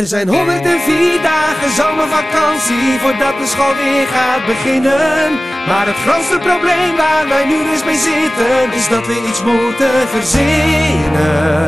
Er zijn 104 dagen zomervakantie voordat de school weer gaat beginnen. Maar het grootste probleem waar wij nu dus mee zitten is dat we iets moeten verzinnen.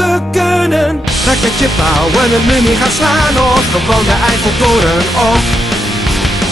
We kunnen raketje bouwen, een mummie gaan slaan of gewoon de Eiffeltoren op.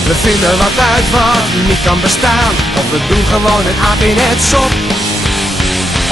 We vinden wat uit wat niet kan bestaan of we doen gewoon een aap in het sop.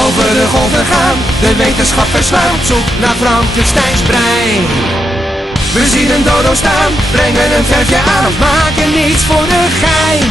Over de golven gaan, de wetenschap verslaan op zoek naar Frankensteins brein. We zien een dodo staan, brengen een verfje aan of maken niets voor de gein.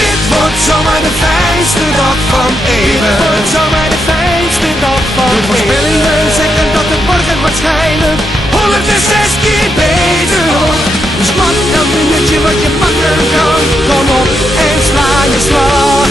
Dit wordt zomaar de fijnste dag van eeuwen. Wordt zomaar de fijnste dag van De voorspellingen zeggen dat het morgen waarschijnlijk 106 keer beter wordt. Dus wat een minuutje wat je pakken kan. Kom op en sla je slag.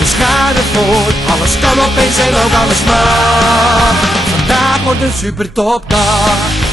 Dus ga ervoor, alles kan opeens en ook alles mag. Vandaag wordt een super topdag.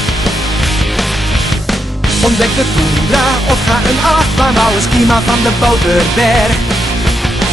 Ontdek de Toendra of ga een achtbaan bouwen, schema van de Boterberg.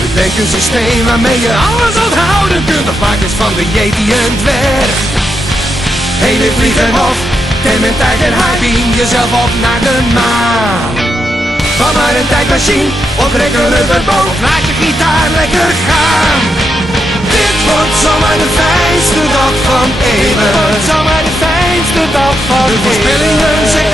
Bedenk een systeem waarmee je alles onthouden kunt, of maak eens van de Yeti een dwerg. Hele vliegen of Tem en hyping jezelf op naar de maan. Van maar een tijdmachine of rek een rubberboot, laat je gitaar lekker gaan.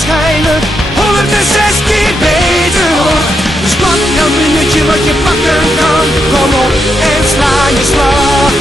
Waarschijnlijk 106 keer beter wordt. Dus pak een minuutje wat je pakken kan. Kom op en sla je slag.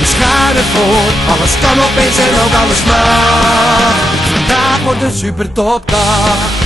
Dus ga ervoor, alles kan opeens en ook alles mag. Vandaag wordt een super topdag.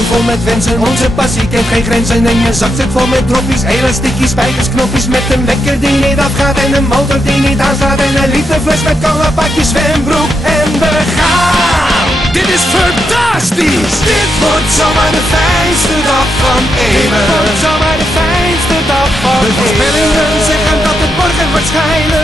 Vol met wensen, onze passie kent geen grenzen. En je zak zit vol met droppies, elastiekjes, spijkers, knopjes. Met een wekker die niet afgaat en een motor die niet aanstaat. En een literfles met kalapakjes, zwembroek en we gaan. Dit is fantastisch! Dit wordt zomaar de fijnste dag van eeuwen. Dit wordt zomaar de fijnste dag van De voorspellingen zeggen dat het morgen waarschijnlijk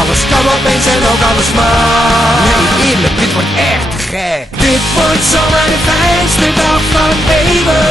alles kan opeens en ook alles mag. Nee, eerlijk, dit wordt echt gek. Dit wordt zomaar de fijnste dag van eeuwen.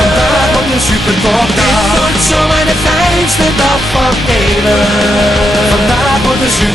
Vandaag wordt een super Dit wordt zomaar de fijnste dag van eeuwen. Vandaag wordt een super.